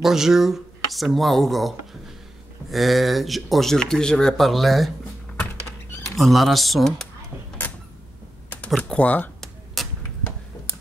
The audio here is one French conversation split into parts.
Bonjour, c'est moi Hugo. Aujourd'hui, je vais parler en la raison pourquoi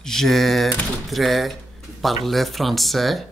je voudrais parler français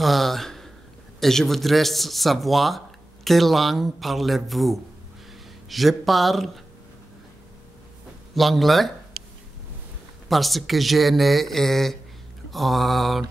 euh, et je voudrais savoir quelle langue parlez-vous. Je parle l'anglais parce que j'ai né en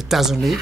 États-Unis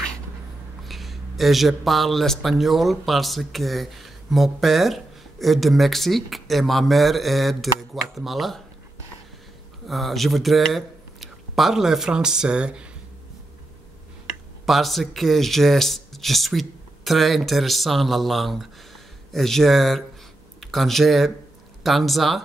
et je parle l'espagnol parce que mon père est de Mexique et ma mère est de Guatemala. Euh, je voudrais parler français parce que je, je suis très intéressant la langue. Et je, quand j'ai 15 ans,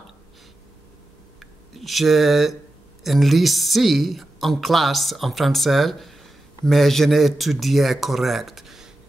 j'ai un lycée en classe en français, mais je n'ai étudié correct.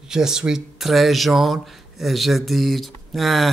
Je suis très jeune et je dis, eh,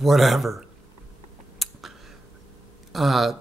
whatever. Uh,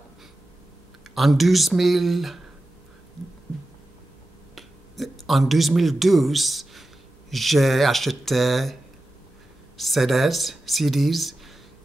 en 2000, en 2012, j'ai acheté CDs, CDs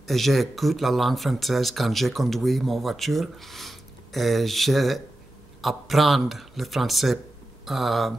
et j'écoute la langue française quand je conduis mon voiture et j'apprends le français euh,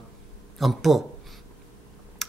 un peu.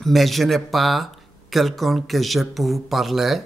Mais je n'ai pas quelqu'un que je peux parler.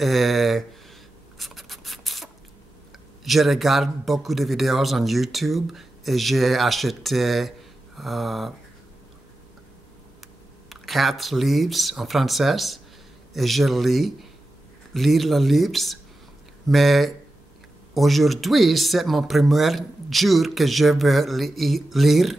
Et je regarde beaucoup de vidéos sur YouTube et j'ai acheté euh, quatre livres en français et je lis, lire le livre. Mais aujourd'hui, c'est mon premier jour que je veux lire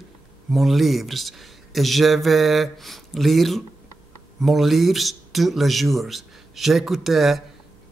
mon livre et je vais lire mon livre tous les jours. J'écoutais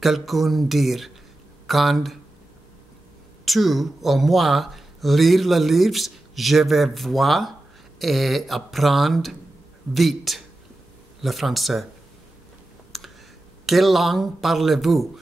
quelqu'un dire quand tu ou moi lire le livre, je vais voir et apprendre vite le français. Quelle langue parlez-vous?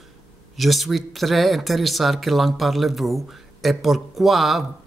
Je suis très intéressé quelle langue parlez-vous et pourquoi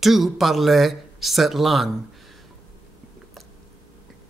tu parles cette langue.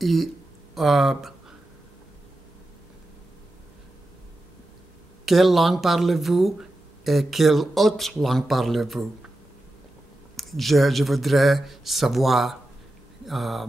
Et, quelle langue parlez-vous et quelle autre langue parlez-vous? Je, je, voudrais savoir. Euh,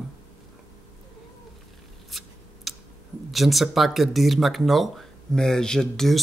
je ne sais pas que dire maintenant, mais j'ai deux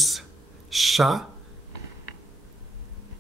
chats,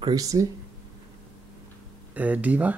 Gracie et Diva.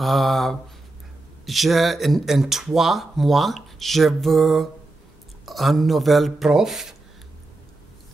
Euh, j'ai en, trois mois, je veux un nouvel prof.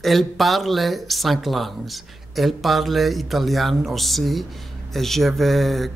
Elle parle cinq langues. Elle parle italien aussi et je vais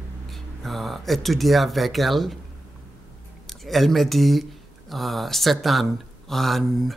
euh, étudier avec elle. Elle me dit euh, sept ans en,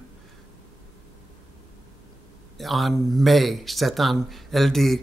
en mai, sept ans. Elle dit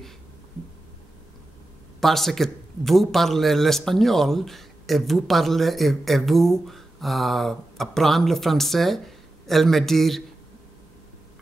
parce que vous parlez l'espagnol et vous parlez et, vous uh, apprenez le français, elle me dit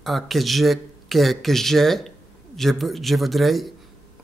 uh, que je que, je, voudrais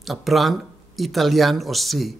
apprendre italien aussi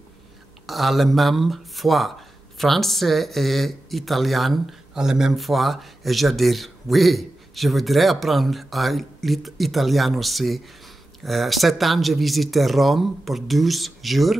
à la même fois. Français et italien à la même fois. Et je dis oui, je voudrais apprendre l'italien aussi. Euh, sept ans, j'ai visité Rome pour 12 jours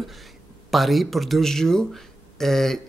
Paris pour deux jours. Et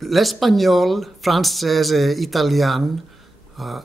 l'espagnol, français et italien euh,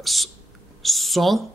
sont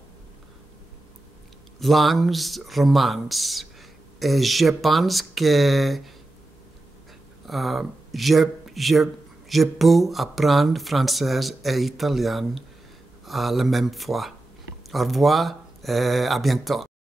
langues romances. Et je pense que euh, je, je, peux apprendre français et italien à la même fois. Au revoir et à bientôt.